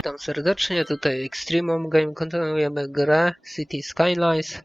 Witam serdecznie, tutaj Extremum Game. Kontynuujemy grę City Skylines.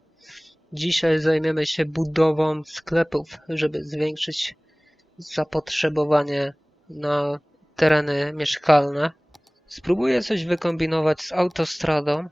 Dzisiaj zajmiemy się budową sklepów, żeby zwiększyć zapotrzebowanie na tereny mieszkalne. Spróbuję coś wykombinować z autostradą.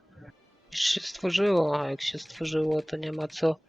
Już się stworzyło, a jak się stworzyło, to nie ma co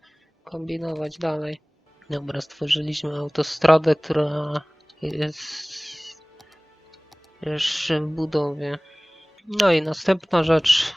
kombinować dalej. Dobra, stworzyliśmy autostradę, która jest jeszcze w budowie. No i następna rzecz.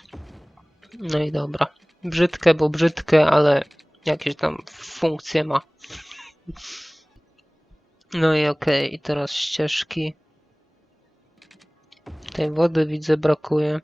No i dobra. Brzydkie, bo brzydkie, ale jakieś tam funkcje ma. No i okej, i teraz ścieżki. Tej wody widzę brakuje,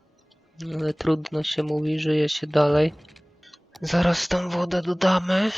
ale trudno się mówi, żyje się dalej. Zaraz tą wodę dodamy.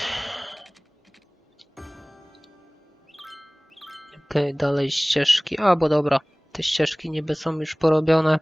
Okej, dalej ścieżki. A, bo dobra, te ścieżki niby są już porobione.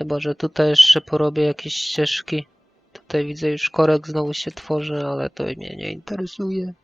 Chyba, że tutaj jeszcze porobię jakieś ścieżki. Tutaj widzę już korek znowu się tworzy, ale to mnie nie interesuje.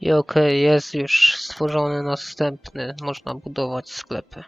I okej, jest już stworzony następny. Można budować sklepy.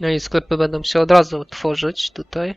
No i sklepy będą się od razu tworzyć tutaj.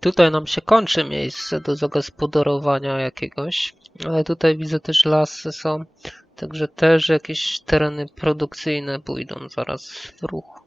Tutaj nam się kończy miejsce do zagospodarowania jakiegoś. Ale tutaj widzę też lasy są. Także też jakieś tereny produkcyjne pójdą zaraz w ruch.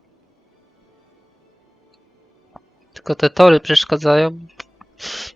Tylko te tory przeszkadzają.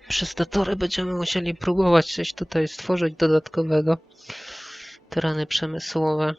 Przez te tory będziemy musieli próbować coś tutaj stworzyć dodatkowego. Tereny przemysłowe.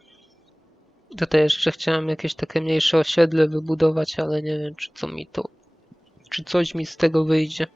Tutaj jeszcze chciałem jakieś takie mniejsze osiedle wybudować, ale nie wiem, czy co mi to. Czy coś mi z tego wyjdzie.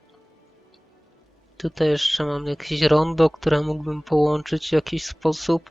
Tutaj jeszcze mam jakieś rondo, które mógłbym połączyć w jakiś sposób.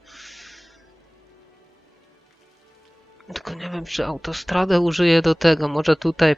Tylko nie wiem, czy autostradę użyję do tego. Może tutaj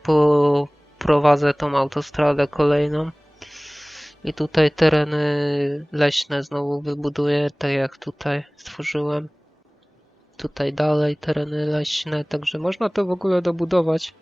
poprowadzę tą autostradę kolejną. I tutaj tereny leśne znowu wybuduję, tak jak tutaj stworzyłem. Tutaj dalej tereny leśne, także można to w ogóle dobudować.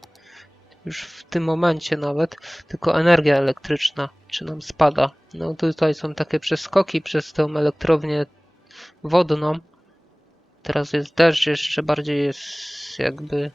Już w tym momencie nawet. Tylko energia elektryczna, czy nam spada. No tutaj są takie przeskoki przez tą elektrownię wodną. Teraz jest deszcz, jeszcze bardziej jest jakby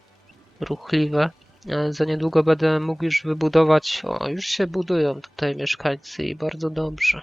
ruchliwe. Ale za niedługo będę mógł już wybudować. O, już się budują tutaj mieszkańcy i bardzo dobrze.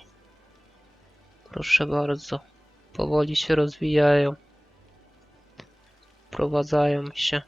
Proszę bardzo. Powoli się rozwijają. Prowadzają się.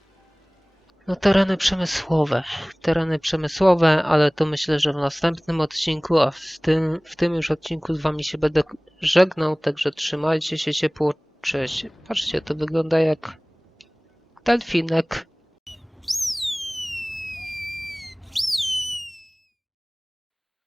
No tereny przemysłowe. Tereny przemysłowe, ale to myślę, że w następnym odcinku, a w tym, w tym już odcinku z wami się będę żegnał, także trzymajcie się ciepło. Cześć. Patrzcie, to wygląda jak delfinek.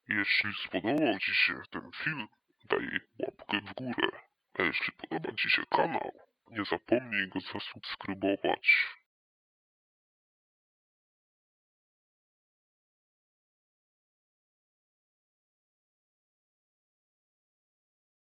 Jeśli spodobał Ci się ten film, daj łapkę w górę. A jeśli podoba Ci się kanał, nie zapomnij go zasubskrybować.